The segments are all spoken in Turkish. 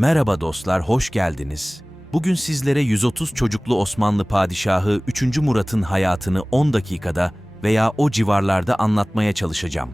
Merhaba dostlar, hoş geldiniz. Bugün sizlere 130 çocuklu Osmanlı padişahı 3. Murat'ın hayatını 10 dakikada veya o civarlarda anlatmaya çalışacağım.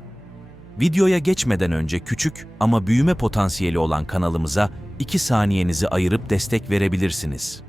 Videoya geçmeden önce küçük ama büyüme potansiyeli olan kanalımıza 2 saniyenizi ayırıp destek verebilirsiniz.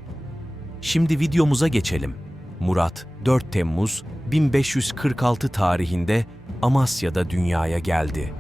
Şimdi videomuza geçelim. Murat 4 Temmuz 1546 tarihinde Amasya'da dünyaya geldi.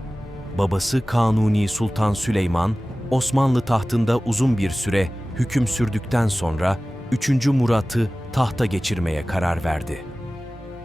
Babası Kanuni Sultan Süleyman, Osmanlı tahtında uzun bir süre hüküm sürdükten sonra 3. Murat'ı tahta geçirmeye karar verdi.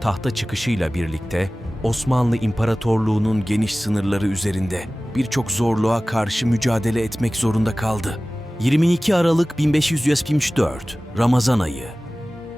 Tahta çıkışıyla birlikte Osmanlı İmparatorluğu'nun geniş sınırları üzerinde birçok zorluğa karşı mücadele etmek zorunda kaldı. 22 Aralık 1574 Ramazan ayı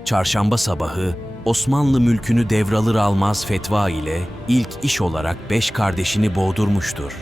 Çarşamba sabahı Osmanlı mülkünü devralır almaz fetva ile ilk iş olarak beş kardeşini boğdurmuştur.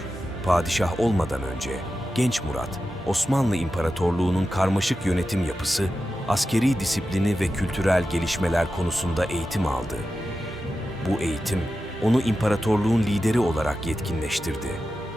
Padişah olmadan önce genç Murat, Osmanlı İmparatorluğu'nun karmaşık yönetim yapısı, askeri disiplini ve kültürel gelişmeler konusunda eğitim aldı. Bu eğitim onu imparatorluğun lideri olarak yetkinleştirdi.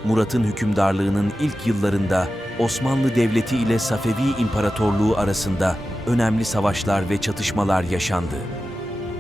Murat'ın hükümdarlığının ilk yıllarında Osmanlı Devleti ile Safevi İmparatorluğu arasında önemli savaşlar ve çatışmalar yaşandı.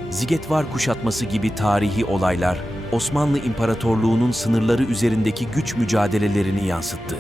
Zigetvar kuşatması gibi tarihi olaylar Osmanlı İmparatorluğu'nun sınırları üzerindeki güç mücadelelerini yansıttı.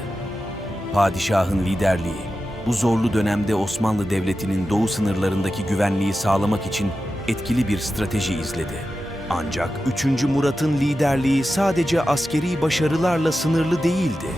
Padişahın liderliği bu zorlu dönemde Osmanlı Devleti'nin doğu sınırlarındaki güvenliği sağlamak için etkili bir strateji izledi. Ancak 3. Murat'ın liderliği sadece askeri başarılarla sınırlı değildi.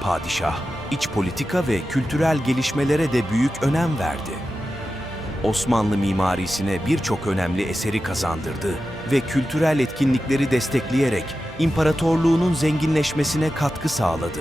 Padişah, iç politika ve kültürel gelişmelere de büyük önem verdi. Osmanlı mimarisine birçok önemli eseri kazandırdı ve kültürel etkinlikleri destekleyerek imparatorluğunun zenginleşmesine katkı sağladı.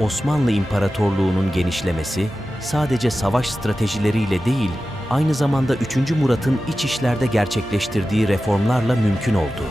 Osmanlı İmparatorluğu'nun genişlemesi sadece savaş stratejileriyle değil, aynı zamanda 3. Murat'ın iç işlerde gerçekleştirdiği reformlarla mümkün oldu.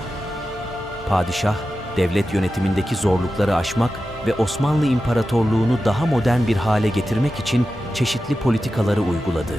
Padişah, devlet yönetimindeki zorlukları aşmak ve Osmanlı İmparatorluğu'nu daha modern bir hale getirmek için çeşitli politikaları uyguladı.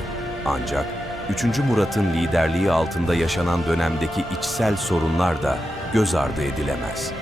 Ancak 3. Murat'ın liderliği altında yaşanan dönemdeki içsel sorunlar da göz ardı edilemez.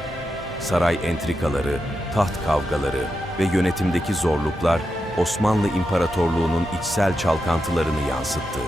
Saray entrikaları, taht kavgaları ve yönetimdeki zorluklar Osmanlı İmparatorluğu'nun içsel çalkantılarını yansıttı.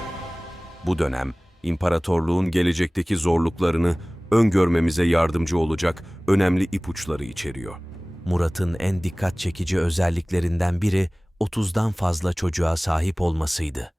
Bu dönem, imparatorluğun gelecekteki zorluklarını öngörmemize yardımcı olacak önemli ipuçları içeriyor. Murat'ın en dikkat çekici özelliklerinden biri 30'dan fazla çocuğa sahip olmasıydı.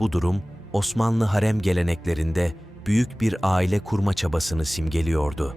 Bu durum Osmanlı harem geleneklerinde büyük bir aile kurma çabasını simgeliyordu.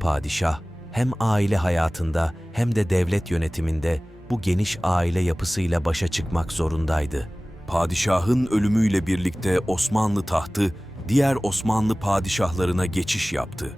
Padişah hem aile hayatında hem de devlet yönetiminde bu geniş aile yapısıyla başa çıkmak zorundaydı. Padişahın ölümüyle birlikte Osmanlı tahtı diğer Osmanlı padişahlarına geçiş yaptı.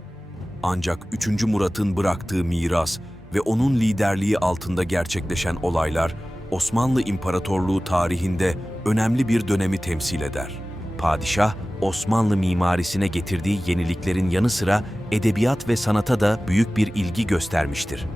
Ancak 3. Murat'ın bıraktığı miras ve onun liderliği altında gerçekleşen olaylar Osmanlı İmparatorluğu tarihinde önemli bir dönemi temsil eder. Padişah, Osmanlı mimarisine getirdiği yeniliklerin yanı sıra edebiyat ve sanata da büyük bir ilgi göstermiştir.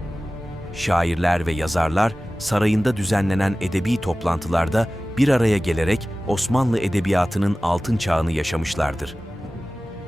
Şairler ve yazarlar sarayında düzenlenen edebi toplantılarda bir araya gelerek Osmanlı edebiyatının altın çağını yaşamışlardır.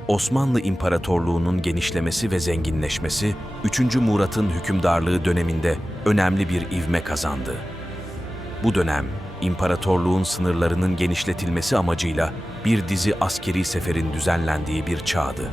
Osmanlı İmparatorluğu'nun genişlemesi ve zenginleşmesi 3. Murat'ın hükümdarlığı döneminde önemli bir ivme kazandı. Bu dönem imparatorluğun sınırlarının genişletilmesi amacıyla bir dizi askeri seferin düzenlendiği bir çağdı.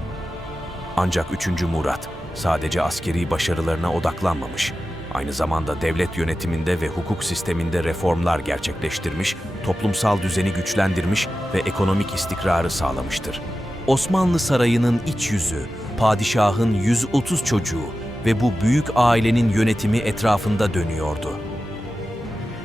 Ancak 3. Murat sadece askeri başarılarına odaklanmamış, aynı zamanda devlet yönetiminde ve hukuk sisteminde reformlar gerçekleştirmiş, toplumsal düzeni güçlendirmiş ve ekonomik istikrarı sağlamıştır. Osmanlı sarayının iç yüzü, padişahın 130 çocuğu ve bu büyük ailenin yönetimi etrafında dönüyordu.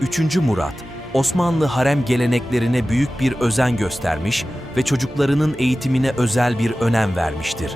3. Murat, Osmanlı harem geleneklerine büyük bir özen göstermiş ve çocuklarının eğitimine özel bir önem vermiştir.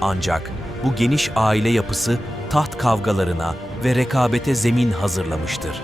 Ancak bu geniş aile yapısı taht kavgalarına ve rekabete zemin hazırlamıştır.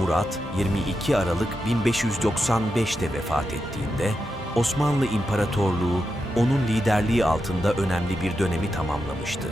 Murat 22 Aralık 1595'te vefat ettiğinde Osmanlı İmparatorluğu onun liderliği altında önemli bir dönemi tamamlamıştı.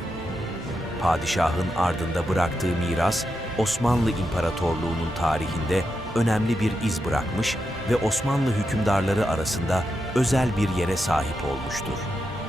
Padişahın ardında bıraktığı miras Osmanlı İmparatorluğu'nun tarihinde önemli bir iz bırakmış ve Osmanlı hükümdarları arasında özel bir yere sahip olmuştur.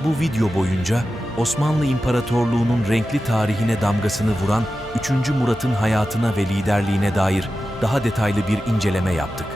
Bu video boyunca Osmanlı İmparatorluğu'nun renkli tarihine damgasını vuran 3. Murat'ın hayatına ve liderliğine dair daha detaylı bir inceleme yaptık.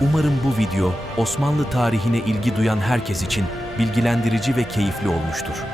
Umarım bu video Osmanlı tarihine ilgi duyan herkes için bilgilendirici ve keyifli olmuştur.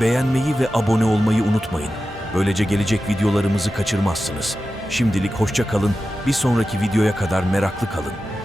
Beğenmeyi ve abone olmayı unutmayın. Böylece gelecek videolarımızı kaçırmazsınız. Şimdilik hoşça kalın, bir sonraki videoya kadar meraklı kalın.